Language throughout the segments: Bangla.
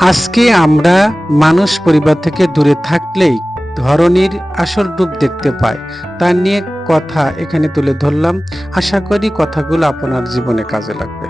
আজকে আমরা মানুষ পরিবার থেকে দূরে থাকলেই ধরনীর আসল রূপ দেখতে পাই। তা নিয়ে কথা এখানে তুলে ধরলাম। আশা করি কথাগুলো আপনার জীবনে কাজে লাগবে।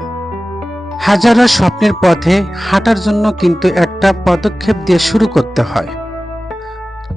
হাজারো স্বপ্নের পথে হাঁটার জন্য কিন্তু একটা পদক্ষেপ দিয়ে শুরু করতে হয়।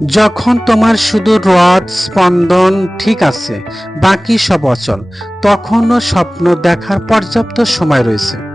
যখন তোমার শুধু রদ স্পন্দন ঠিক আছে, বাকি সব অচল, তখনও স্বপ্ন দেখার পর্যাপ্ত সময় রয়েছে।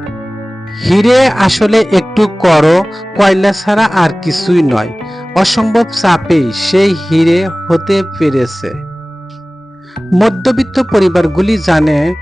হিরে আসলে একটু করো, কয়লা ছাড়া আর কিছুই নয়। অসম্ভব চাপেই সেই হিরে হতে পেরেছে। মধ্যবিত্ত পরিবারগুলি জানে,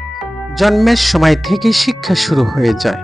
জন্মের সময় থেকে শিক্ষা শুরু হয়ে যায়।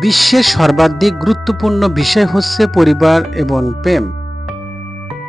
বিশ্বের সর্বাধিক গুরুত্বপূর্ণ বিষয় হচ্ছে পরিবার এবং প্রেম।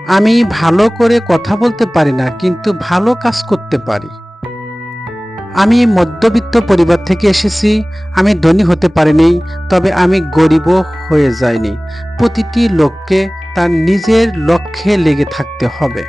আমি ভালো করে কথা বলতে পারি না, কিন্তু ভালো কাজ করতে পারি। আমি মধ্যবিত্ত পরিবার থেকে এসেছি, আমি ধনী হতে পারিনি, তবে আমি গরিবও হয়ে যাইনি। প্রতিটি লোককে তার নিজের লক্ষ্যে লেগে থাকতে হবে।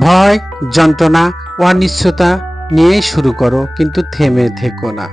ভয়, যন্ত্রণা, অনিশ্চয়তা নিয়ে শুরু করো, কিন্তু থেমে থেকো না।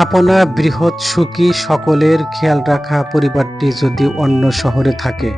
আপনার বৃহৎ সুখী সকলের খেয়াল রাখা পরিবারটি যদি অন্য শহরে থাকে,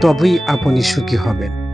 তবেই আপনি সুখী হবেন।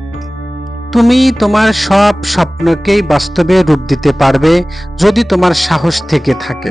তুমি তোমার সব স্বপ্নকেই বাস্তবে রূপ দিতে পারবে যদি তোমার সাহস থেকে থাকে।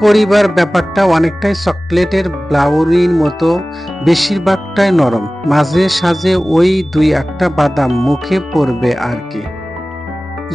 পরিবার ব্যাপারটা অনেকটাই চকলেটের ব্লাউরির মতো, বেশিরভাগটাই নরম। মাঝে সাঝে ওই দুই একটা বাদাম মুখে পড়বে আর কি।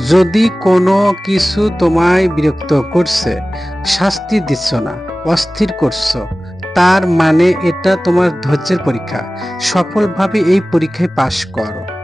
যদি কোনো কিছু তোমায় বিরক্ত করছে, শাস্তি দিচ্ছ না, অস্থির করছ, তার মানে এটা তোমার ধৈর্যের পরীক্ষা। সফলভাবে এই পরীক্ষায় পাশ করো।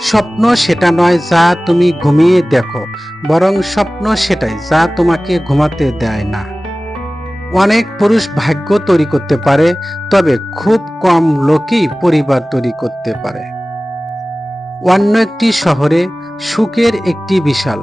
স্বপ্ন সেটা নয় যা তুমি ঘুমিয়ে দেখো, বরং স্বপ্ন সেটাই যা তোমাকে ঘুমাতে দেয় না। অনেক পুরুষ ভাগ্য তৈরি করতে পারে, তবে খুব কম লোকই পরিবার তৈরি করতে পারে। অন্য একটি শহরে সুখের একটি বিশাল,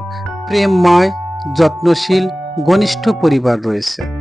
প্রেমময়, যত্নশীল, ঘনিষ্ঠ পরিবার রয়েছে।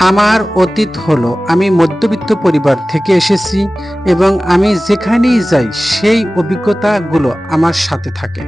আমার অতীত হলো, আমি মধ্যবিত্ত পরিবার থেকে এসেছি এবং আমি যেখানেই যাই, সেই অভিজ্ঞতাগুলো আমার সাথে থাকে।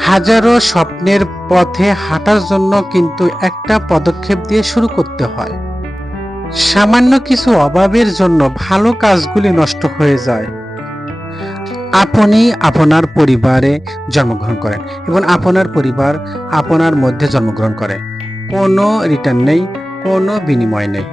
হাজারো স্বপ্নের পথে হাঁটার জন্য কিন্তু একটা পদক্ষেপ দিয়ে শুরু করতে হয়। সামান্য কিছু অভাবের জন্য ভালো কাজগুলি নষ্ট হয়ে যায়। আপনি আপনার পরিবারে জন্মগ্রহণ করেন এবং আপনার পরিবার আপনার মধ্যে জন্মগ্রহণ করে। কোনো রিটার্ন নেই। কোনো বিনিময় নেই।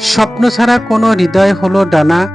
স্বপ্ন ছাড়া কোনো হৃদয় হলো ডানা,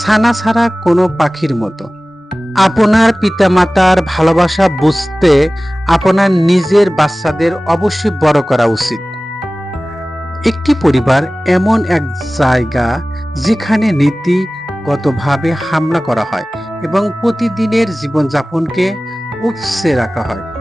ছানা ছাড়া কোনো পাখির মতো। আপনার পিতামাতার ভালোবাসা বুঝতে আপনার নিজের বাচ্চাদের অবশ্যই বড় করা উচিত। একটি পরিবার এমন এক জায়গা যেখানে নীতিগতভাবে হামলা করা হয় এবং প্রতিদিনের জীবনযাপনকে উপসে রাখা হয়।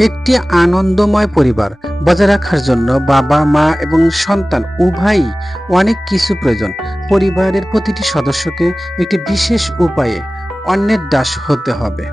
একটি আনন্দময় পরিবার। বজায় রাখার জন্য বাবা, মা এবং সন্তান উভয়ই অনেক কিছু প্রয়োজন। পরিবারের প্রতিটি সদস্যকে একটি বিশেষ উপায়ে অন্যের দাস হতে হবে।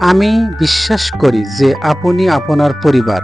আমি বিশ্বাস করি যে আপনি আপনার পরিবার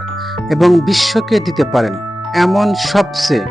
এবং বিশ্বকে দিতে পারেন। এমন সবচেয়ে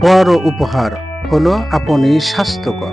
বড় উপহার হলো আপনি স্বাস্থ্যকর।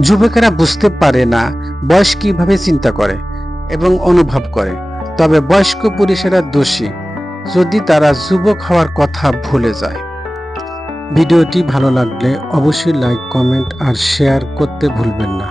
যুবকেরা বুঝতে পারে না বয়স কীভাবে চিন্তা করে এবং অনুভব করে। তবে বয়স্ক পুরুষেরা দোষী, যদি তারা যুবক হওয়ার কথা ভুলে যায়। ভিডিওটি ভালো লাগলে অবশ্যই লাইক, কমেন্ট আর শেয়ার করতে ভুলবেন না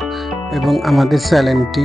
এবং আমাদের চ্যানেলটি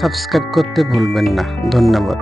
সাবস্ক্রাইব করতে ভুলবেন না। ধন্যবাদ।